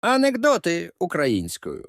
Анекдоти українською.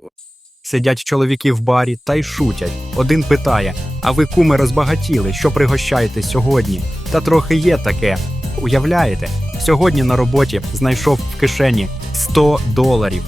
Сидять чоловіки в барі та й шутять. Один питає: А ви куми розбагатіли, що пригощаєте сьогодні? Та трохи є таке. Уявляєте, сьогодні на роботі знайшов в кишені 100 доларів.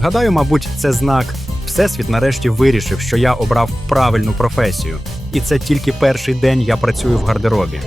Гадаю, мабуть, це знак. Всесвіт нарешті вирішив, що я обрав правильну професію. І це тільки перший день я працюю в гардеробі.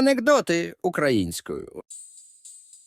Анекдоти українською.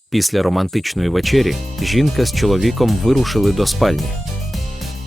Після романтичної вечері жінка з чоловіком вирушили до спальні.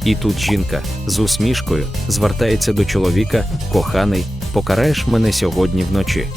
І тут жінка з усмішкою звертається до чоловіка, коханий, покараєш мене сьогодні вночі.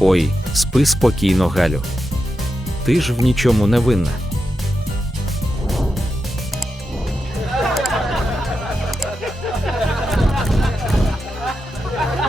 Ой, спи спокійно, Галю. Ти ж в нічому не винна.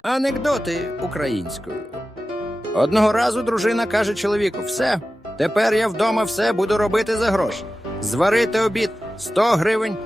Анекдоти українською. Одного разу дружина каже чоловіку: все, тепер я вдома все буду робити за гроші. Зварити обід 100 гривень,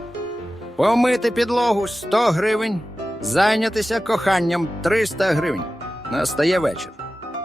помити підлогу 100 гривень, зайнятися коханням 300 гривень. Настає вечір.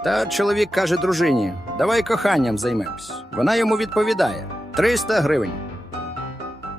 Та чоловік каже дружині: давай коханням займемось. Вона йому відповідає: 300 гривень.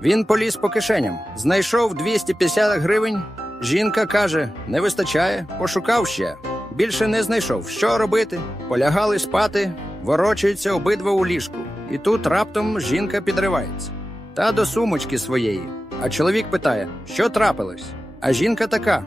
Він поліз по кишеням, знайшов 250 гривень. Жінка каже: не вистачає, пошукав ще. Більше не знайшов. Що робити? Полягали спати, ворочаються обидва у ліжку. І тут раптом жінка підривається. Та до сумочки своєї. А чоловік питає, що трапилось? А жінка така: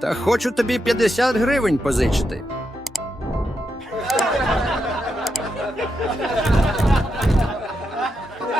Та хочу тобі 50 гривень позичити.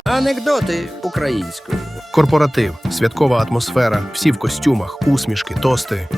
Анекдоти українською. Корпоратив, святкова атмосфера, всі в костюмах, усмішки, тости.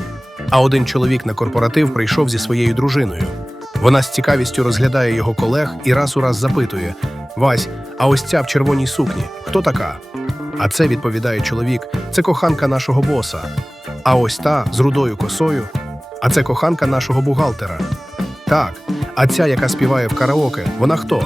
А один чоловік на корпоратив прийшов зі своєю дружиною. Вона з цікавістю розглядає його колег і раз у раз запитує: Вась, а ось ця в червоній сукні, хто така? А це відповідає чоловік: це коханка нашого боса. А ось та з рудою косою. А це коханка нашого бухгалтера. Так, а ця, яка співає в караоке, вона хто?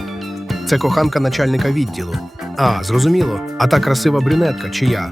Це коханка начальника відділу. А, зрозуміло, а та красива брюнетка чия?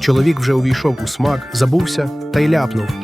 Чоловік вже увійшов у смак, забувся та й ляпнув.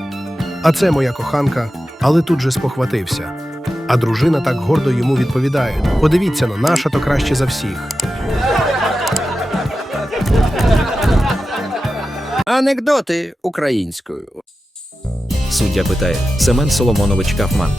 А це моя коханка, але тут же спохватився. А дружина так гордо йому відповідає: Подивіться но, наша то краще за всіх. Анекдоти українською. Суддя питає Семен Соломонович Кафман.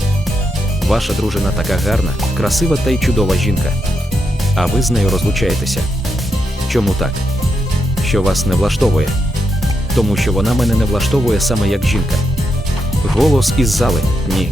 Ваша дружина така гарна, красива та й чудова жінка. А ви з нею розлучаєтеся. Чому так? Що вас не влаштовує? Тому що вона мене не влаштовує саме як жінка. Голос із зали ні.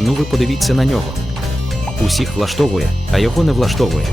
Ну ви подивіться на нього. Усіх влаштовує, а його не влаштовує.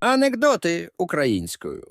Анекдоти українською.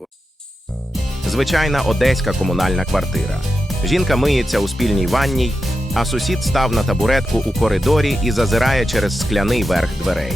Звичайна одеська комунальна квартира. Жінка миється у спільній ванній, а сусід став на табуретку у коридорі і зазирає через скляний верх дверей.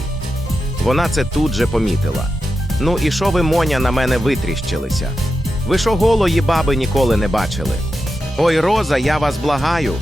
Вона це тут же помітила. Ну і що ви, Моня, на мене витріщилися? Ви що голої баби ніколи не бачили? Ой, Роза, я вас благаю.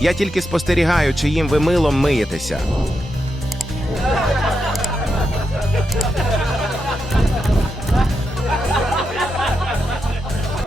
Я тільки спостерігаю, чиїм ви милом миєтеся.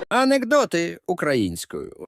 Анекдоти українською.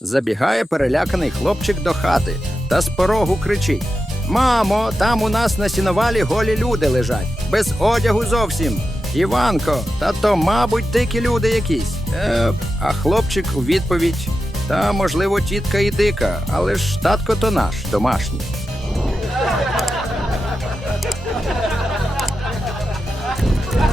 Забігає переляканий хлопчик до хати та з порогу кричить: Мамо, там у нас на сіновалі голі люди лежать, без одягу зовсім. Іванко, та то, мабуть, дикі люди якісь. Е, а хлопчик у відповідь: Та, можливо, тітка і дика, але ж татко то наш домашній.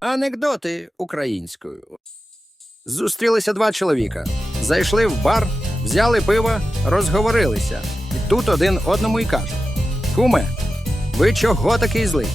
Анекдоти українською. Зустрілися два чоловіка. Зайшли в бар, взяли пиво, розговорилися. І тут один одному й каже: Куме, ви чого такий злий?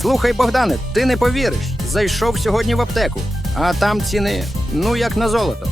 Слухай, Богдане, ти не повіриш. Зайшов сьогодні в аптеку, а там ціни, ну як на золото.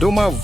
Думав,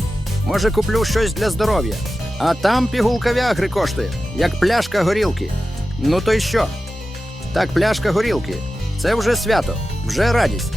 може, куплю щось для здоров'я. А там пігулка вягри коштує, як пляшка горілки. Ну то й що? Так, пляшка горілки. Це вже свято, вже радість.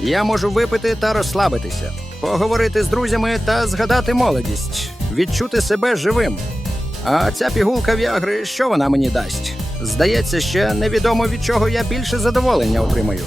Я можу випити та розслабитися, поговорити з друзями та згадати молодість, відчути себе живим. А ця пігулка Віагри, що вона мені дасть? Здається, ще невідомо від чого я більше задоволення отримаю.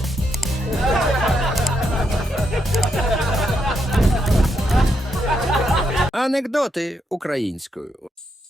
Анекдоти українською.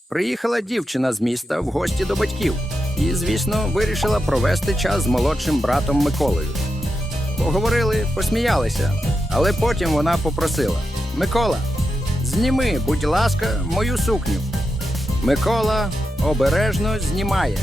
Приїхала дівчина з міста в гості до батьків і, звісно, вирішила провести час з молодшим братом Миколою. Поговорили, посміялися, але потім вона попросила: Микола, зніми, будь ласка, мою сукню. Микола обережно знімає.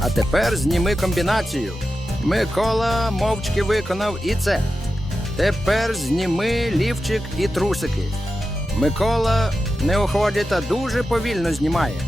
А тепер зніми комбінацію. Микола мовчки виконав і це. Тепер зніми лівчик і трусики. Микола неохоче та дуже повільно знімає.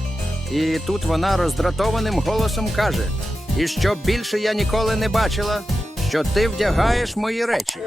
І тут вона роздратованим голосом каже: І що більше я ніколи не бачила, що ти вдягаєш мої речі.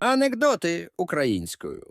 Анекдоти українською.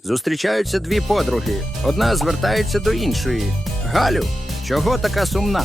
Зустрічаються дві подруги. Одна звертається до іншої. Галю, чого така сумна?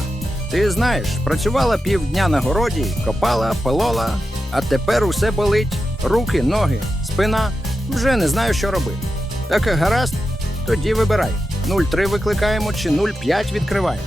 Ти знаєш, працювала півдня на городі, копала, полола, а тепер усе болить. Руки, ноги, спина. Вже не знаю, що робити. Так гаразд, тоді вибирай. 03 викликаємо чи 05 відкриваємо.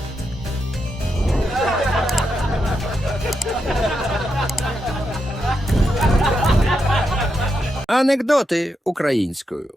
Анекдоти українською.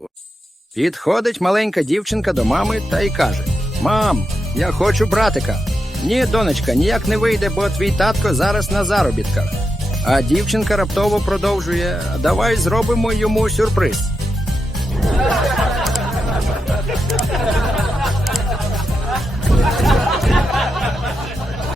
Підходить маленька дівчинка до мами та й каже: Мам, я хочу братика. Ні, донечка, ніяк не вийде, бо твій татко зараз на заробітках. А дівчинка раптово продовжує: Давай зробимо йому сюрприз.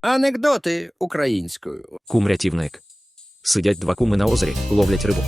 Анекдоти українською. Кум рятівник. Сидять два куми на озері, ловлять рибу.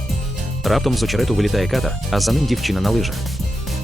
Раптом з очерету вилітає ката, а за ним дівчина на лижах.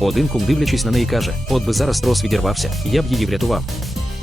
Один кум, дивлячись на неї, каже: От би зараз трос відірвався, я б її врятував.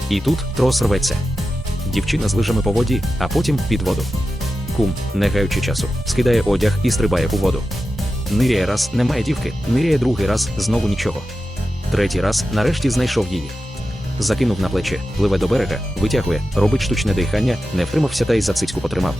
І тут трос рветься. Дівчина з лижами по воді, а потім під воду. Кум, не гаючи часу, скидає одяг і стрибає у воду. Ниряє раз, немає дівки, ниряє другий раз, знову нічого. Третій раз, нарешті, знайшов її. Закинув на плече, пливе до берега, витягує, робить штучне дихання, не втримався та й за цицьку потримав.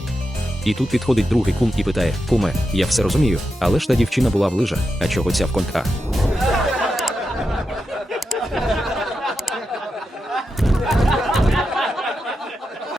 І тут підходить другий кум і питає: Куме, я все розумію, але ж та дівчина була в лижах, а чого ця в коньках?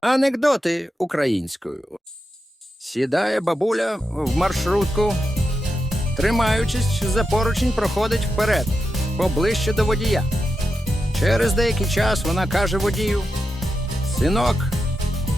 Анекдоти українською. Сідає бабуля в маршрутку, тримаючись за поручень, проходить вперед, поближче до водія. Через деякий час вона каже водію: Синок,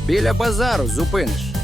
біля базару зупиниш.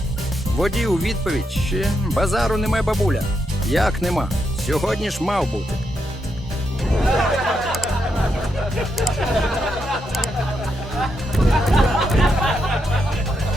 Водій у відповідь ще базару немає бабуля. Як нема? Сьогодні ж мав бути.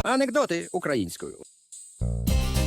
Анекдоти українською.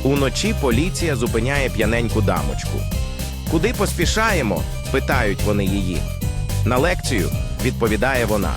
Уночі поліція зупиняє п'яненьку дамочку. Куди поспішаємо? питають вони її. На лекцію відповідає вона.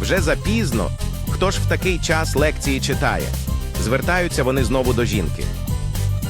Вже запізно. Хто ж в такий час лекції читає? Звертаються вони знову до жінки.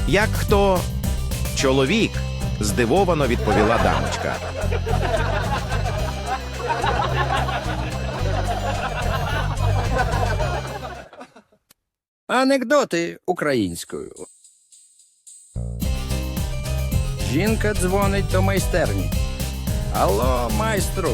Як хто чоловік? здивовано відповіла дамочка. Анекдоти українською. Жінка дзвонить до майстерні. Алло, майстру.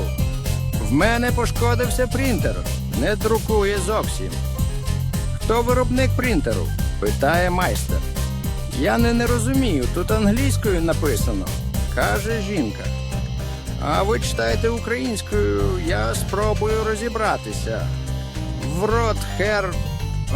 В мене пошкодився принтер. Не друкує зовсім. Хто виробник принтеру? питає майстер. Я не, не розумію, тут англійською написано, каже жінка. А ви читаєте українською, я спробую розібратися. В рот хер.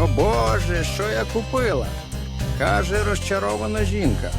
О Боже, що я купила? каже розчарована жінка.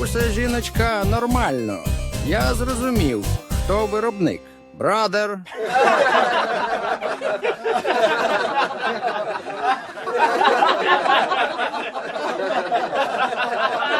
Усе жіночка нормально. Я зрозумів, хто виробник. Брадер.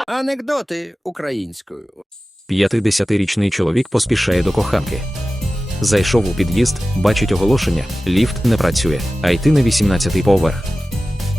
Анекдоти українською. П'ятидесятирічний чоловік поспішає до коханки. Зайшов у під'їзд, бачить оголошення, ліфт не працює, а йти на 18-й поверх.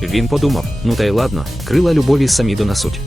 Він подумав: ну та й ладно, крила любові самі донесуть.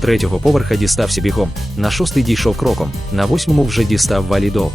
Третього поверха дістався бігом, на шостий дійшов кроком, на восьмому вже дістав валідол.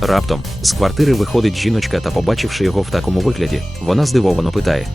Раптом з квартири виходить жіночка та, побачивши його в такому вигляді, вона здивовано питає: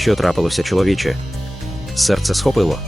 Що трапилося, чоловіче? Серце схопило.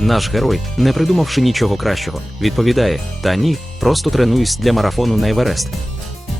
Наш герой, не придумавши нічого кращого, відповідає: Та ні, просто тренуюсь для марафону на Еверест.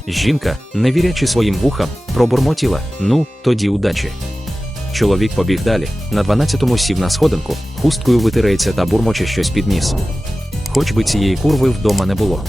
Жінка, не вірячи своїм вухам, пробурмотіла: Ну, тоді удачі. Чоловік побіг далі, на 12-му сів на сходинку, хусткою витирається та бурмоче щось під ніс. Хоч би цієї курви вдома не було.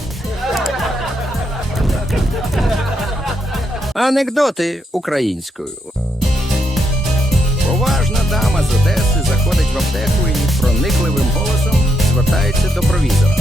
Анекдоти українською. З Одеси заходить в аптеку і проникливим голосом звертається до провізора.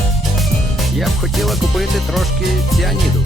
Я б хотіла купити трошки ціаніду.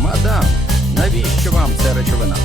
Мадам, навіщо вам ця речовина?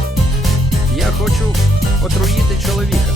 Я хочу отруїти чоловіка.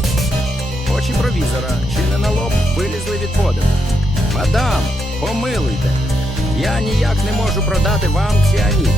Очі провізора чи не на лоб вилізли від подиву. Мадам, помилуйте. Я ніяк не можу продати вам ціанід.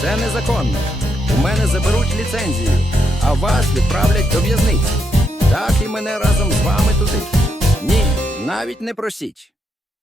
Це незаконно. У мене заберуть ліцензію, а вас відправлять до в'язниці. Так і мене разом з вами туди. Ні, навіть не просіть.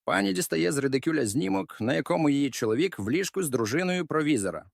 Пані дістає з редикюля знімок, на якому її чоловік в ліжку з дружиною провізора.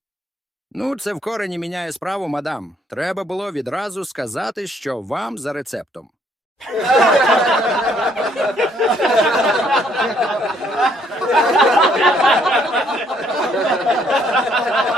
Ну, це в корені міняє справу, мадам. Треба було відразу сказати, що вам за рецептом.